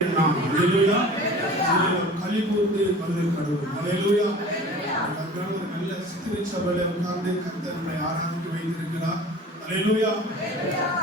நாம் அல்லேலூயா களி கூர்ந்து வருது கடவுள் அல்லேலூயா அதனால ஒரு நல்ல சித்திரை சபையில உட்கார்ந்து கர்த்தர் நம்மை ஆராதிக்க வைத்திருக்கிறார். அல்லேலூயா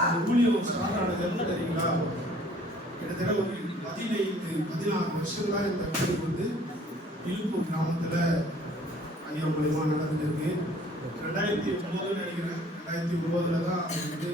அந்த ஊழியம் ஸ்டார்ட் ஆனது என்ன தெரியுங்களா? கிட்டத்தட்ட ஒரு பதினைந்து பதினாறு வருஷங்களா இந்த ஊருக்கு வந்து இழுப்பூர் கிராமத்தில் ஐயா மூலியமா நடந்துட்டு ரெண்டாயிரத்தி ஒன்பதுல நினைக்கிறேன். ரெண்டாயிரத்தி ஒன்பதுல தான் அவர் வந்து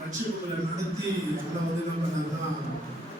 லட்சங்களை நடத்தி அண்ணா வந்து என்ன பண்ணாருன்னா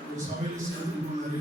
ஒரு சபையில சேர்ந்து போனாரு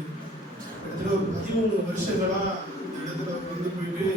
கிட்டத்தட்ட ஒரு பதிமூணு வருஷங்களா இந்த இடத்துல வந்து போயிட்டு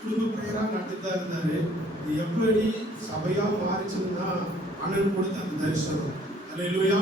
குடும்ப பெயரா நடத்திட்டு தான் இருந்தாரு. இது எப்படி சபையா மாறிச்சுன்னா அண்ணன் கொடுத்த அந்த தரிசனம். அலையிலுயா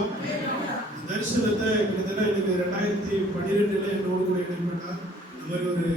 இந்த தரிசனத்தை கிட்டத்தட்ட எனக்கு ரெண்டாயிரத்தி பன்னிரெண்டுல என்னோடு கூட இடைப்பட்டார் இந்த மாதிரி ஒரு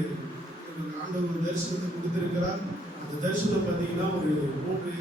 ஆண்டவர் ஒரு தரிசனத்தை கொடுத்துருக்கிறார். அந்த தரிசனம் பார்த்தீங்கன்னா ஒரு மூன்று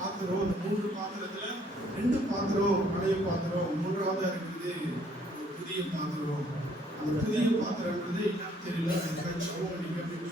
பாத்திரம் அந்த மூன்று பாத்திரத்துல ரெண்டு பாத்திரம் பழைய பாத்திரம் மூன்றாவதா இருக்குது புதிய பாத்திரம். அந்த பாத்திரம் பாத்திரம்ன்றது என்னன்னு தெரியல அதுக்காக சவம் பண்ணிக்க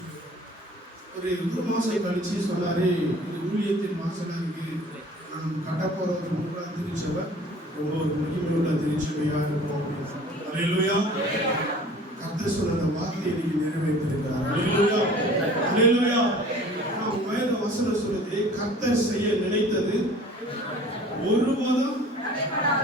ஒரு ஒரு மாசம் கழிச்சு சொன்னார் இது ஊழியத்தின் மாசம் இருக்கு நான் கட்ட போற ஒரு மூன்றாவது திருச்சபை ரொம்ப ஒரு முக்கியமான திருச்சபையா இருக்கும் அப்படின்னு அல்லேலூயா கர்த்தர் சொன்ன அந்த வார்த்தையை இன்னைக்கு நிறைவேற்றிருக்கிறார் அல்லேலூயா அல்லேலூயா ஆனா வேத வசனம் சொல்லுது கர்த்தர் செய்ய நினைத்தது. ஒருபோதும்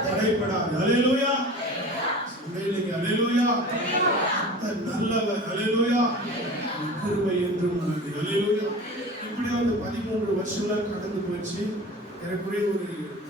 தடைப்படாது. அல்லேலூயா இல்லைங்க கிருபை என்றும் உள்ளது அல்லேலூயா இப்படியே ஒரு பதிமூன்று வருஷங்களா கடந்து போயிடுச்சு எனக்குரிய ஒரு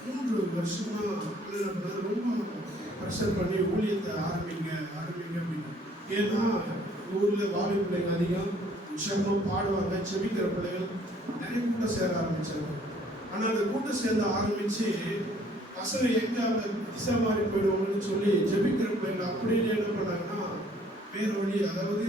மூன்று வருஷமா ரொம்ப ப்ரெஷர் பண்ணி ஊழியத்தை ஆரம்பிங்க ஆரம்பிங்க அப்படின்னு. ஏன்னா ஊரில் வாவி பிள்ளைங்க அதிகம் விஷயமும் பாடுவாங்க செபிக்கிற பிள்ளைகள் நிறைய கூட்டம் சேர ஆரம்பிச்சாங்க. ஆனால் அந்த கூட்டம் சேர்ந்து ஆரம்பித்து பசங்க எங்கே அந்த திசை மாறி போயிடுவாங்கன்னு சொல்லி ஜெபிக்கிற பிள்ளைங்க அப்படியே என்ன பண்ணாங்கன்னா பேர் வழி அதாவது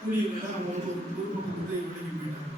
ஊழியர்கள் அவங்க வந்து ஒரு குரூப்பை கொடுத்து விலகி போயிட்டாங்க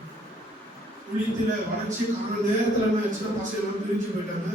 ஊழியத்துல வளர்ச்சி காண நேரத்தில் என்ன ஆச்சுன்னா பசங்களாம் பிரிஞ்சு போயிட்டாங்க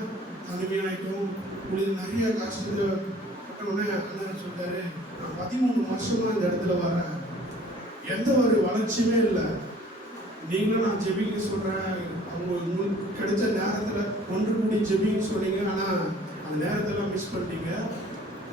தனிமையாயிட்டும் ஊழியர் நிறைய கஷ்டத்தை உடனே அண்ணன் சொல்லிட்டாரு நான் பதிமூணு வருஷமா இந்த இடத்துல வரேன் எந்த ஒரு வளர்ச்சியுமே இல்லை நீங்களும் நான் ஜெபிங்க சொல்கிறேன் அவங்க உங்களுக்கு கிடைச்ச நேரத்தில் ஒன்று கூடி ஜெபின்னு சொன்னீங்க ஆனால் அந்த நேரத்தெல்லாம் மிஸ் பண்ணிட்டீங்க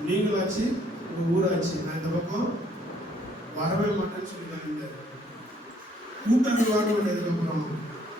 நீங்களாச்சு உங்கள் ஊராச்சு நான் இந்த பக்கம் வரவே மாட்டேன்னு சொல்லி இந்த கூட்டங்கள் வாங்க வேண்டியதுக்கப்புறம்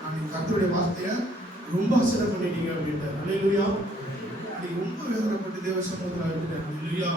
நான் கத்தருடைய வார்த்தையை ரொம்ப அசடை பண்ணிட்டீங்க அப்படின்ட்டார். அலையிலுயா அன்னைக்கு ரொம்ப வேதனைப்பட்டு தேவ சமூகத்தில் விட்டுட்டேன் அலையிலுயா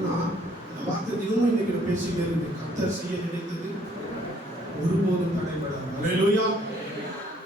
ஆனால் இந்த வார்த்தை தினமும் இன்னைக்கு நான் பேசிக்கிட்டே இருக்கு கத்தர் செய்ய நினைத்தது ஒருபோதும் தடைபடாது. அலையிலுயா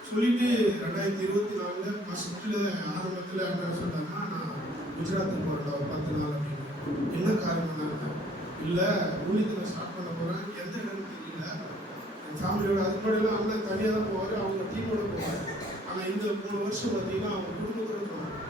சொல்லிட்டு ரெண்டாயிரத்தி இருபத்தி நாலுல ஃபஸ்ட்டில் ஆரம்பத்தில் என்ன சொன்னாங்கன்னா நான் குஜராத்துக்கு போகிறேன் ஒரு பத்து நாள் அப்படின்னு. என்ன காரணம் இல்லை ஊழியத்தில் ஸ்டார்ட் பண்ண போறேன். எந்த இடம்னு தெரியல. என் ஃபேமிலியோட அது முன்னாடிலாம் அண்ணன் தனியாக தான் போவார் அவங்க டீமோட போவார். ஆனால் இந்த மூணு வருஷம் பார்த்தீங்கன்னா அவங்க குடும்பத்தோட போனாங்க.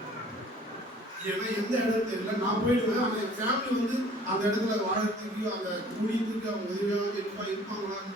ஏன்னா எந்த இடம் தெரியல. நான் போயிடுவேன் ஆனால் என் ஃபேமிலி வந்து அந்த இடத்துல வாழறதுக்கு அந்த ஊழியத்துக்கு அவங்க உதவியாக இருப்பா இருப்பாங்களான்னு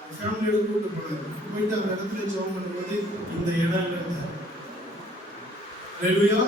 அவங்க ஃபேமிலியோட கூப்பிட்டு போனாரு போயிட்டு அந்த இடத்துல ஜெபம் பண்ணும்போது இந்த இடம் இல்லை. ரெலுயா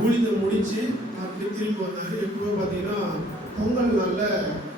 ஊழியத்தை முடிச்சு நான் திரும்பி வந்தாரு. எப்பவுமே பார்த்தீங்கன்னா பொங்கல் நாளில்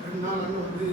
ரெண்டு நாளாக வந்து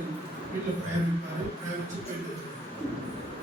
வீட்டில் பிரயாணிப்பார். பிரயாணிச்சு போயிட்டு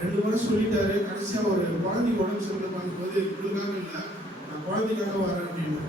ரெண்டு முறை சொல்லிட்டாரு. கடைசியாக ஒரு குழந்தைக்கு உடம்பு சரியில்லை பண்ணும்போது உங்களுக்காக இல்லை. நான் குழந்தைக்காக வரேன் அப்படின்னு.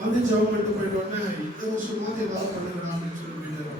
வந்து ஜவம் பண்ணிட்டு போயிட்ட இந்த வருஷமாவது ஏதாவது பண்ணுங்கடா அப்படின்னு சொல்லி போயிட்டாரு.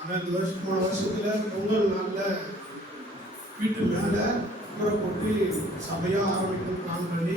ஆனால் இந்த வருஷம் போன வருஷத்தில் பொங்கல் நாளில் வீட்டு மேலே கூரை போட்டு சபையாக ஆரம்பிக்கணும்னு பிளான் பண்ணி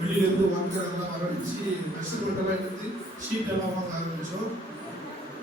வெளியிலேருந்து வாங்குறதெல்லாம் ஆரம்பித்து மெஷர்மெண்ட்டெல்லாம் எடுத்து சீட்டெல்லாம் பார்க்க வாங்க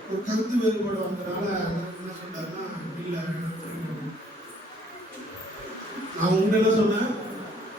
ஒரு கருத்து வேறுபாடு வந்தனால என்ன சொன்னார்னா இல்லை நான் உங்கள்கிட்ட என்ன சொன்னேன்?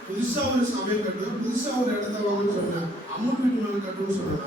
புதுசா ஒரு சமையல் கட்டுவேன் புதுசா ஒரு இடத்த வாங்கன்னு சொன்னேன். அம்மன் வீட்டு மேலே கட்டுன்னு சொன்னேன்.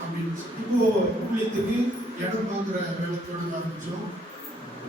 அப்படின்னு இப்போ ஊழியத்துக்கு இடம் பார்க்குற வேலை தொடங்க ஆரம்பித்தோம்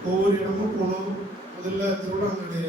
ஒவ்வொரு இடமும் போனோம். முதல்ல திருவண்ணாமலை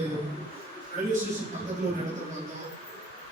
ரயில்வே ஸ்டேஷன் பக்கத்தில் ஒரு இடத்த பார்த்தோம்.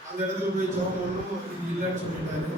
அந்த இடத்துல போய் ஜாப் பண்ணோம் இது இல்லைன்னு சொல்லிட்டாரு.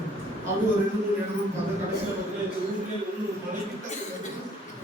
அப்படி ஒரு ரெண்டு மூணு இடமும் பார்த்தா கடைசியில் பார்த்தீங்கன்னா இந்த ஊர்லேயே ஒன்று மலை கிட்ட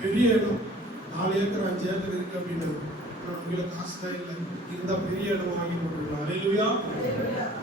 பெரிய இடம். நாலு ஏக்கர் அஞ்சு ஏக்கர் இருக்குது அப்படின்னு உங்களை காசு தான் இல்லை. இருந்தால் பெரிய இடம் வாங்கி போட்டுருக்கலாம் அலையிலுயா?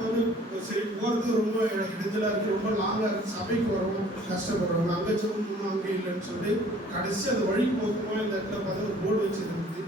வந்து சரி போகிறது ரொம்ப இடத்துல இருக்குது ரொம்ப லாங்காக இருக்குது சபைக்கு வரோம் கஷ்டப்படுறவங்க. அங்கே சொல்லணும் அங்கே இல்லைன்னு சொல்லி கடைசி அந்த வழி போக்குமா இந்த இடத்துல பார்த்தா ஒரு போர்டு வச்சிருந்தது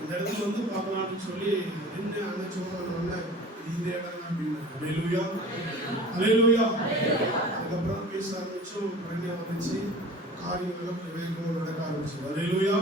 இந்த இடத்துல வந்து பார்க்கலாம்னு சொல்லி நின்று அங்கே சொன்னோன்னே இந்த இடம் தான் அப்படின்னு அலையிலுயா அலையிலுயா அதுக்கப்புறம் பேச ஆரம்பிச்சோம் பிரக்ஞா வந்துச்சு காரியங்களும் வேகமாக நடக்க ஆரம்பிச்சு. அலையிலுயா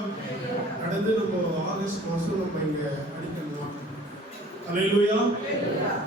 நடந்து நம்ம ஆகஸ்ட் மாதம் நம்ம இங்கே அடிக்கல் மாட்டோம். அலையிலுயா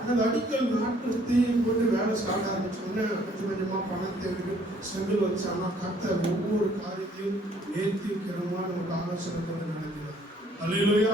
அந்த அடிக்கல் நாட்டு போட்டு வேலை ஸ்டார்ட் ஆரம்பிச்சோடனே கொஞ்சம் கொஞ்சமாக பணத்தை செங்கல் வச்சு ஆனால் கத்த ஒவ்வொரு காரியத்தையும் நேர்த்தியும் கிரமமாக நமக்கு ஆலோசனை கொண்டு நடக்கிறார் அலையிலுயா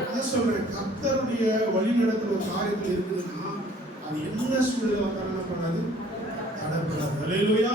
அதான் சொல்றேன் கத்தருடைய வழி நடத்துற ஒரு காரியத்தில் இருக்குதுன்னா அது என்ன சூழ்நிலை வந்தாலும் என்ன பண்ணாது? தடைப்படாது. அலையிலுயா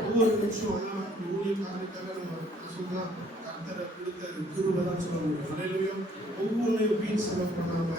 ஒவ்வொரு நிமிஷம் ஆனால் ஊழிய காரியத்தால நம்ம சொன்னா கர்த்தரை கொடுத்த குருவை தான் சொல்ல முடியும். அலையிலுயா ஒவ்வொன்றையும் வீண் செலவு பண்ணாம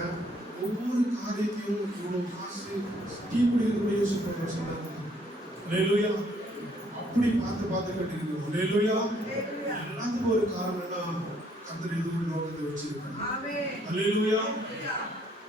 ஒவ்வொரு காரியத்தையும் இவ்வளோ காசு டீ குடிக்கிறதுடைய யோசிப்பாங்க சொன்னாங்க அலையிலுயா அப்படி பார்த்து பார்த்து கட்டிருக்கோம் அலையிலுயா எல்லாத்துக்கும் ஒரு காரணம் என்ன கத்தர் எதுவும் நோக்கத்தை வச்சிருக்காங்க. அலையிலுயா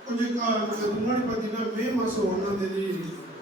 கொஞ்சம் கா- அதுக்கு முன்னாடி பார்த்தீங்கன்னா மே மாதம் ஒன்றாம் தேதி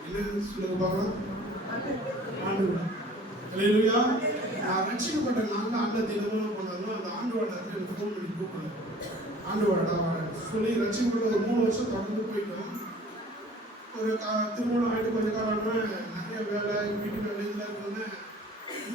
என்னன்னு சொல்லுங்க பார்க்கலாம். அலையிலுயா நான் ரட்சிக்கப்பட்ட தினமும் பண்ணாலும் அந்த ஆண்டு வாடகை எனக்கு ஃபோன் பண்ணி கூப்பிடுறேன் ஆண்டு சொல்லி ரட்சிக்கப்பட்ட ஒரு மூணு வருஷம் தொடர்ந்து போயிட்டோம். ஒரு கா திருமணம் ஆகிட்டு கொஞ்சம் நிறைய வேலை வீட்டு வேலை இதெல்லாம்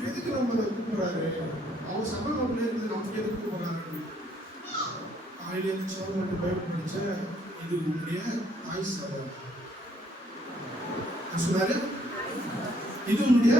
எதுக்கு நம்ம கூப்பிடுறாரு அவர் சபை மாப்பிள்ளை இருக்குது. நமக்கு எதுக்கு கூப்பிடுறாரு ஆயிரத்தி காலையில எழுந்து மட்டும் பைபிள் படிச்சேன் இது உங்களுடைய தாய் சபை சொன்னாரு? இது உங்களுடைய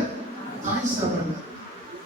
தாய் சபை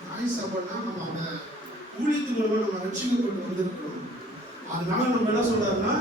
தாய் சபைன்னா நம்ம அந்த ஊழியத்தின் மூலமா நம்ம ரட்சிக்கப்பட்டு வந்திருக்கிறோம். அதனால நம்ம என்ன சொல்றாருன்னா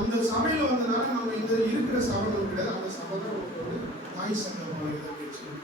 அந்த சபையில வந்ததால நம்ம இந்த இருக்கிற சபை நமக்கு கிடையாது அந்த சபை தான் நமக்கு வந்து தாய் சபை அப்படின்னு சொல்லி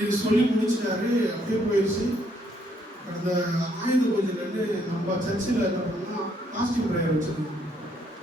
இது சொல்லி முடிச்சிட்டாரு. அப்படியே போயிடுச்சு கடந்த ஆயுத பூஜையிலேருந்து நம்ம சர்ச்சில் என்ன பண்ணோம்னா பாசிட்டிவ் ப்ரேயர் வச்சுருந்தோம்.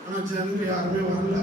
ஆனால் ஜனங்க யாருமே வரல.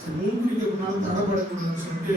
சரி முன்குறிக்கிறதுனால தடைப்படக்கூடாதுன்னு சொல்லிட்டு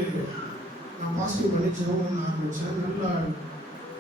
நான் பாசிட்டிவ் பண்ணி ஜெபம் பண்ண ஆரம்பித்தேன் நல்லா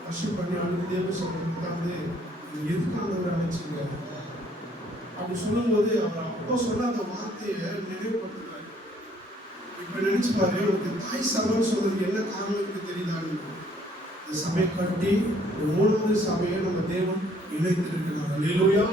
வர்ஷிப் பண்ணி அழுது தேவ சொல்லிட்டு உட்காந்து எதுக்கு ஆண்டவர் அழைச்சிங்க அப்படி சொல்லும்போது அவர் அப்போ சொன்ன அந்த வார்த்தையை நினைவுபடுத்துறாரு இப்போ நினைச்சு பாரு உனக்கு தாய் சபைன்னு சொல்றது என்ன காரணம் இருக்கு தெரியுதான்னு இந்த சபை கட்டி ஒரு மூணாவது சபையை நம்ம தேவன் இணைத்திருக்கிறார் அல்லேலூயா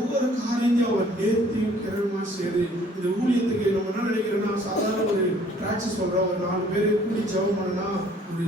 ஒவ்வொரு காரியத்தையும் அவர் நேர்த்தியும் கிரமமா செய்து இந்த ஊழியத்துக்கு நம்ம என்ன நினைக்கிறோம்னா சாதாரண ஒரு பிராக்டிஸ் சொல்றோம். ஒரு நாலு பேர் கூடி ஜெபம் பண்ணா ஒரு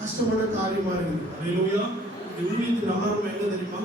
கஷ்டமான காரியமா இருக்குது. அல்லேலூயா இந்த ஊழியத்தின் ஆரம்பம் என்ன தெரியுமா?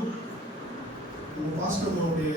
நம்ம பாஸ்டர்மாவுடைய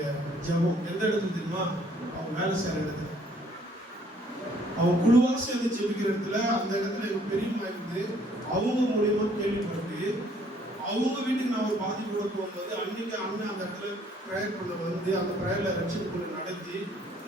ஜெபம். எந்த இடத்துல தெரியுமா? அவங்க வேலை செய்யற இடத்துல. அவங்க குழுவாக சேர்ந்து ஜெபிக்கிற இடத்துல அந்த இடத்துல எங்க பெரியம்மா இருந்து அவங்க மூலியமா கேள்விப்பட்டு அவங்க வீட்டுக்கு நான் ஒரு பாதிப்போட போகும்போது அன்னைக்கு அண்ணன் அந்த இடத்துல ப்ரேயர் பண்ண வந்து அந்த ப்ரேயர்ல ரட்சிப்பு பண்ணி நடத்தி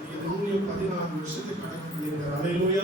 இன்னைக்கு இந்த பதினாறு வருஷத்துக்கு கணக்கு பண்ணியிருக்காரு. அலையிலோயா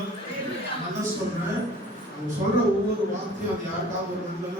நான் தான் சொல்றேன். அவங்க சொல்ற ஒவ்வொரு வார்த்தையும் அது யாருக்காவது ஒரு நல்ல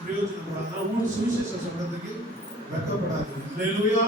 பிரயோஜனப்படாது ஊர் சுவிசேஷம் சொல்றதுக்கு வெக்கப்படாது அலையிலோயா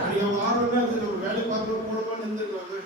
நீங்க அவங்க ஆர்வம்னா அது நம்ம வேலை பார்க்க போனோமான்னு இருந்துருக்காங்க.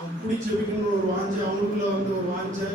அப்படி குடி ஜெபிக்கணும்னு ஒரு வாஞ்சை அவங்களுக்குள்ள வந்து ஒரு வாஞ்சை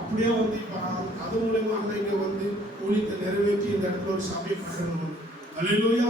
அப்படியே வந்து இப்போ அது மூலயமா அன்னைக்கு வந்து ஊழியத்தை நிறைவேற்றி இந்த இடத்துல ஒரு சபையை பண்ணணும் அல்லையா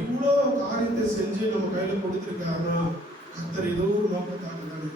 இவ்வளோ காரியத்தை செஞ்சு நம்ம கையில கொடுத்துருக்காருன்னா கத்தர் ஏதோ ஒரு நோக்கத்தாக தானே.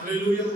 அல்லையா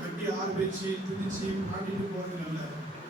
கட்டி ஆரம்பிச்சு துதிச்சு பாடிட்டு போறது இல்லை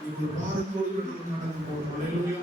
இப்போ ஒரு பாரத்தோடு நம்ம நடந்து போகணும். அல்லையா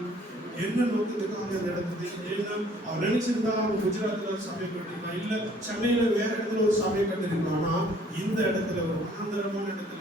என்ன நோக்கத்துக்காக அந்த இடத்துல ஏன்னா அவர் நினைச்சிருந்தா அவங்க குஜராத்ல ஒரு சபையை கட்டிருக்கலாம் இல்ல சென்னையில வேற இடத்துல ஒரு சபையை கட்டிருக்கலாம் ஆனா இந்த இடத்துல ஒரு ஆந்திரமான இடத்துல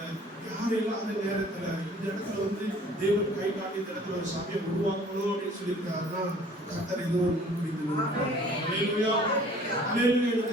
யார் இல்லாத நேரத்துல இந்த இடத்துல வந்து தேவன் கை காட்டி இந்த இடத்துல ஒரு சபையை உருவாக்கணும் அப்படின்னு சொல்லியிருக்காருன்னா கத்தர் ஏதோ ஒரு முன்பிடிக்கணும்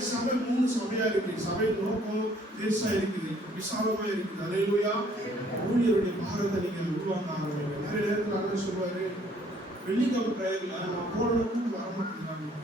சபை மூணு சபையா இருக்கு. சபை நோக்கம் பெருசா இருக்குது. விசாலமா இருக்குது. அலையிலுயா ஊழியருடைய பாரத்தை நீங்கள் உருவாக்க ஆரம்பிங்க. நிறைய நேரத்தில் அண்ணன் சொல்லுவாரு வெள்ளிக்கிழமை பிரேயர்ல நான் போன கூட்டு வர மாட்டேங்கிறாங்க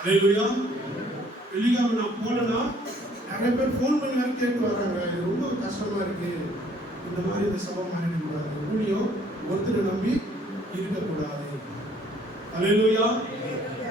அலையிலுயா? நான் போனேன்னா நிறைய பேர் ஃபோன் பண்ணி கேட்டு வர்றாங்க ரொம்ப கஷ்டமா இருக்கு. இந்த மாதிரி இந்த சபை மாறிடக்கூடாது ஊழியம் ஒருத்தரை நம்பி இருக்கக்கூடாது. அலையிலா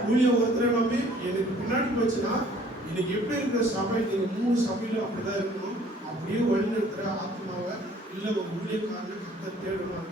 ஊழியம் ஒருத்தரை நம்பி எனக்கு பின்னாடி போச்சுன்னா இன்னைக்கு எப்படி இருக்கிற சபை நீங்கள் மூணு சபையிலும் அப்படிதான் இருக்கணும். அப்படியே வழிநடத்துகிற ஆத்மாவை இல்லை ஒரு ஊழியக்காரனை கத்த தேடணும்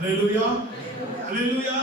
அலையிலுயா அலையிலுயா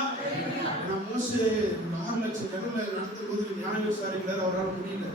நான் மோசே இந்த ஆறு லட்சம் ஜனங்களை நடத்தும் போது நியாய விசாரிக்கிறார் அவரால் முடியல.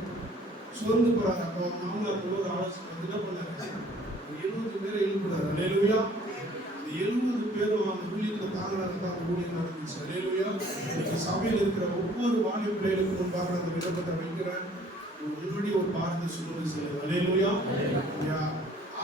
சோர்ந்து போறாரு. அப்போ அவங்க மாமனார் போது ஆலோசனை வந்து என்ன பண்ணாரு? எழுபது பேரை எழுப்புறாரு அலையிலுயா அந்த எழுபது பேரும் அந்த ஊழியத்தில் தாங்களாக தான் அந்த ஊழியம் நடந்துச்சு. இன்னைக்கு சபையில் இருக்கிற ஒவ்வொரு வாலிப பிள்ளைகளுக்கு முன்பாக அந்த விண்ணப்பத்தை வைக்கிறேன். முன்னாடி ஒரு வார்த்தை சொல்லுவது செய்யுது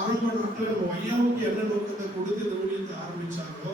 ஆரம்ப நாட்கள் ஐயாவுக்கு என்ன நோக்கத்தை கொடுத்து இந்த ஊழியத்தை ஆரம்பிச்சாங்களோ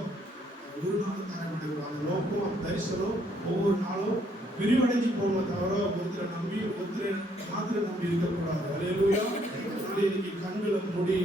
ஒரு நாளும் தரப்பட்டிருக்கும் அந்த நோக்கம் அந்த தரிசனம் ஒவ்வொரு நாளும் விரிவடைஞ்சு போகணும் தவிர ஒருத்தரை நம்பி ஒருத்தரை மாத்திர நம்பி இருக்கக்கூடாது. அலையிலுயா அதனால இன்னைக்கு கண்களை மூடி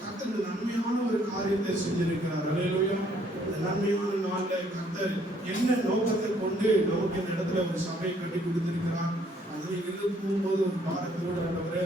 கத்தர் நன்மையான ஒரு காரியத்தை செஞ்சிருக்கிறார். அலையிலுயா இந்த நன்மையான நாளில் கத்தர் என்ன நோக்கத்தை கொண்டு நமக்கு இந்த இடத்துல ஒரு சபையை கட்டி கொடுத்திருக்கிறார். அதில் இருந்து போகும்போது ஒரு பாரத்தோடு ஆண்டவரே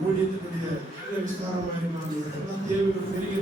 ஊழியத்தினுடைய நல்ல விஸ்தாரமாக எல்லாம் எல்லா தேவைகள் பெருகி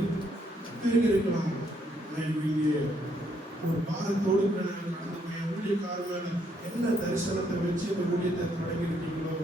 பெருகி இருக்கலாம் ஆனால் இங்கே ஒரு பாரத்தோடு கூட நாங்கள் என்ன தரிசனத்தை வச்சு அந்த ஊழியத்தை தொடங்கி இருக்கீங்களோ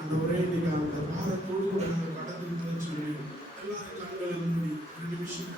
அந்த ஒரே இன்னைக்கு அந்த பாரத்தோடு கூட நாங்கள் கடந்து சொல்லி எல்லாரும் கண்களும் மூடி ஒரு நிமிஷம்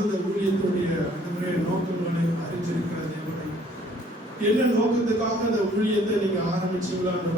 அந்த ஊழியத்துடைய அந்த நோக்கங்களை அறிஞ்சிருக்கிற தேவனை என்ன நோக்கத்துக்காக அந்த ஊழியத்தை நீங்க ஆரம்பிச்சீங்களா அந்த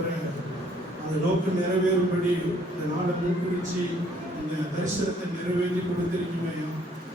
அந்த நோக்கம் நிறைவேறும்படி இந்த நாளை ஊக்குவிச்சு இந்த தரிசனத்தை நிறைவேற்றி கொடுத்திருக்கீங்க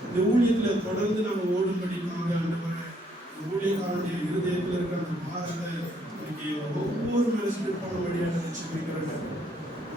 இந்த ஊழியத்தில் தொடர்ந்து நம்ம ஓடும்படிக்காக ஆண்டவரே. இந்த ஊழியக்காரனுடைய இருதயத்தில் இருக்கிற அந்த பாரத்தை இன்னைக்கு ஒவ்வொரு மேல ஸ்பிட் வழியாக நினைச்சு வைக்கிறேன்.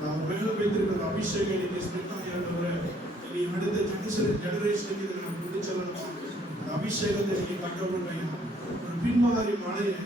நான் மேல வைத்திருக்கிற அபிஷேகம் இன்னைக்கு ஸ்பிட் ஆகி இனி அடுத்த ஜெனரேஷன் ஜெனரேஷனுக்கு இதை நான் முடிச்சலாம் அந்த அபிஷேகத்தை நீங்க கட்டவில்லையா ஒரு பின்மாறி மழையை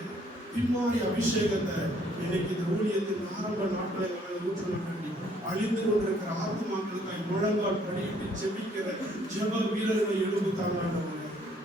பின்மாறி அபிஷேகத்தை இன்னைக்கு இந்த ஊழியத்தின் ஆரம்ப நாட்களை ஊற்றணும் வேண்டி அழிந்து கொண்டிருக்கிற ஆத்மாக்களுக்காய் முழங்கால் படியிட்டு செபிக்கிற ஜப வீரர்களை எழுப்புத்தாங்க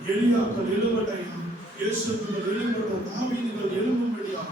எளியாக்கள் எழுபட்டையா இயேசுக்கள் எழும்பட்டும் தாவீதிகள் எழும்பும்படியா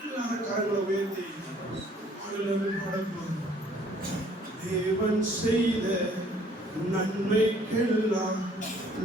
எல்லாரும் கரங்களை உயர்த்தி படம் படக்கும் தேவன் செய்த நன்மைக்கெல்லாம்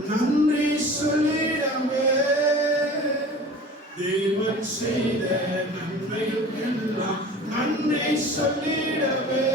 நன்றி சொல்லிடவே. தேவ செய்த நன்மைக்கெல்லாம் நன்றி சொல்லிடவே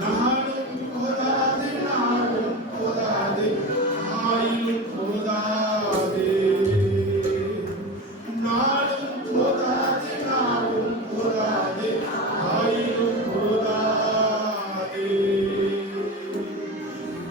நாளும் போதாது நாளும் போதாது ஆயிலும் போதாது நாளும் போதாது நாளும் போதாது ஆயிலும் போதாது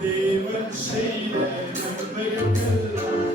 தேவன் செய்த நன்மைகளெல்லாம்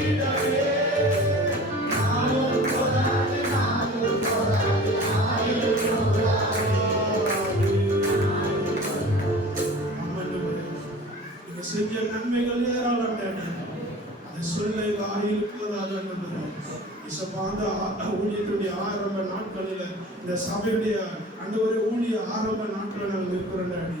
வழியில் இந்த சபையுடைய அந்த ஒரு ஊழிய ஆரம்ப நாட்கள் நாங்கள் இருக்கிறோம் அடி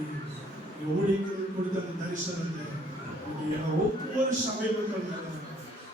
ஊழியர்கள் கொடுத்த அந்த தரிசனத்தை ஒவ்வொரு சபை மக்கள் மேல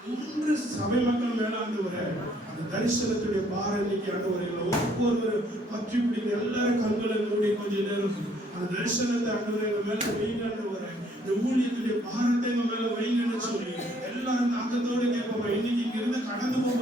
மூன்று சபை மக்கள் மேல அந்த ஒரு அந்த தரிசனத்துடைய பாரதிக்கு அந்த ஒரு ஒவ்வொரு பற்றி பிடிக்கிற எல்லாரும் கண்களை மூடி கொஞ்ச நேரம் அந்த தரிசனத்தை அங்கே மேல வெயில் அந்த ஒரு இந்த ஊழியத்துடைய பாரத்தை மேல வெயில் சொல்லி எல்லாரும் தாக்கத்தோடு கேட்பாங்க இன்னைக்கு இங்கிருந்து கடந்து போகுது